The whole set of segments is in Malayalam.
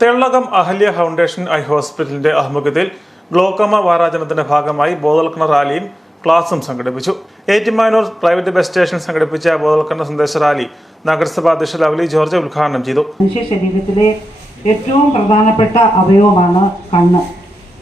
തെള്ളകം അഹല്യ ഫൗണ്ടേഷൻ ഐ ഹോസ്പിറ്റലിന്റെ ആഭിമുഖ്യത്തിൽ ഗ്ലോക്കോമ വാരാചരണത്തിന്റെ ഭാഗമായി ബോധവൽക്കരണ റാലിയും ക്ലാസും സംഘടിപ്പിച്ചു. ഏറ്റുമാനൂർ പ്രൈവറ്റ് ബസ് സ്റ്റേഷൻ സംഘടിപ്പിച്ച ബോധവൽക്കരണ സന്ദേശ റാലി നഗരസഭാ അധ്യക്ഷ ലവ്ലി ജോർജ് ഉദ്ഘാടനം ചെയ്തു. മനുഷ്യ ശരീരത്തിലെ ഏറ്റവും പ്രധാനപ്പെട്ട അവയവമാണ് കണ്ണ്.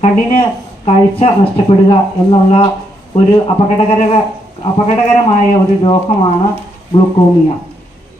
കണ്ണിന് കാഴ്ച നഷ്ടപ്പെടുക എന്നുള്ള ഒരു അപകടകര അപകടകരമായ ഒരു രോഗമാണ് ഗ്ലൂക്കോമിയ.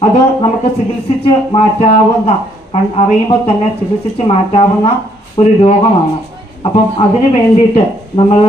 അത് നമുക്ക് ചികിത്സിച്ച് മാറ്റാവുന്ന അറിയുമ്പോൾ തന്നെ ചികിത്സിച്ച് മാറ്റാവുന്ന ഒരു രോഗമാണ്. അപ്പം അതിന് വേണ്ടിയിട്ട് നമ്മൾ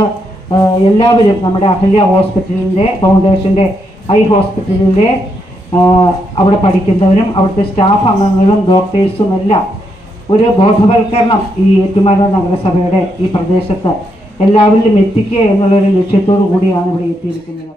എല്ലാവരും നമ്മുടെ അഹല്യ ഹോസ്പിറ്റലിന്റെ ഫൗണ്ടേഷന്റെ ഐ ഹോസ്പിറ്റലിന്റെ അവിടെ പഠിക്കുന്നവരും അവിടുത്തെ സ്റ്റാഫ് അംഗങ്ങളും ഡോക്ടേഴ്സും എല്ലാം ഒരു ബോധവൽക്കരണം ഈ ഏറ്റുമാനൂർ നഗരസഭയുടെ ഈ പ്രദേശത്ത് എല്ലാവരിലും എത്തിക്കുക എന്നുള്ളൊരു ലക്ഷ്യത്തോടു കൂടിയാണ് ഇവിടെ എത്തിയിരിക്കുന്നത്.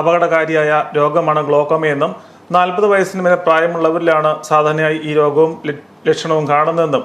അപകടകാരിയായ രോഗമാണ് ഗ്ലോക്കോമയെന്നും നാൽപ്പത് വയസ്സിന് മേലെ പ്രായമുള്ളവരിലാണ് സാധാരണയായി ഈ രോഗവും ലക്ഷണവും കാണുന്നതെന്നും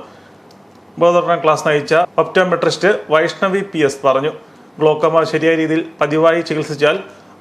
ബോധവൽക്കരണ ക്ലാസ് നയിച്ച ഒപ്റ്റോമെട്രിസ്റ്റ് വൈഷ്ണവി പി എസ് പറഞ്ഞു. ഗ്ലോക്കോമ ശരിയായ രീതിയിൽ പതിവായി ചികിത്സിച്ചാൽ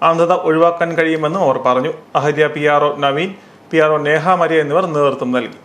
അന്ധത ഒഴിവാക്കാൻ കഴിയുമെന്നും അവർ പറഞ്ഞു. അഹരിയ P R O Naveen P R O Neha Maria എന്നിവർ നേതൃത്വം നൽകി.